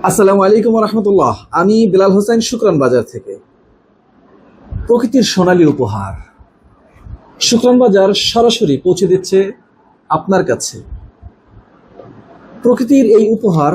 আসসালামু আলাইকুম রহমতুল্লাহ আমি বিলাল হোসেন, শুক্রান বাজার থেকে। প্রকৃতির সোনালী উপহার। শুক্রান বাজার সরাসরি পৌঁছে দিচ্ছে আপনার কাছে। প্রকৃতির এই উপহার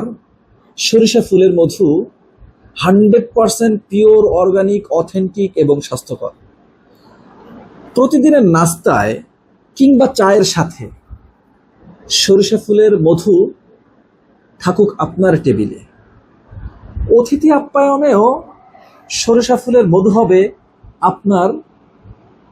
সরিষা ফুলের মধু, hundred percent pure, organic, authentic এবং স্বাস্থ্যকর। প্রতিদিনের নাস্তায় কিংবা চায়ের সাথে সরিষা ফুলের মধু থাকুক আপনার টেবিলে। অতিথি আপ্যায়নেও সরিষা ফুলের মধু হবে আপনার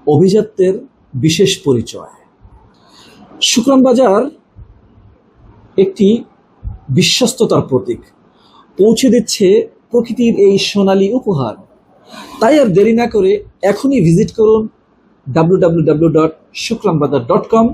অভিজাত্যের বিশেষ পরিচয়। শুক্রান বাজার একটি বিশ্বস্ততার প্রতীক। পৌঁছে দিচ্ছে প্রকৃতির এই সোনালী উপহার। তাই আর দেরি না করে এখনই ভিজিট করুন W W dot dot com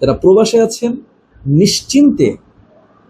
যারা প্রবাসে আছেন, নিশ্চিন্তে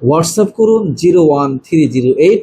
হোয়াটসঅ্যাপ করুন zero one three zero eight.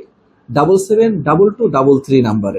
Double seven double two double three নাম্বারে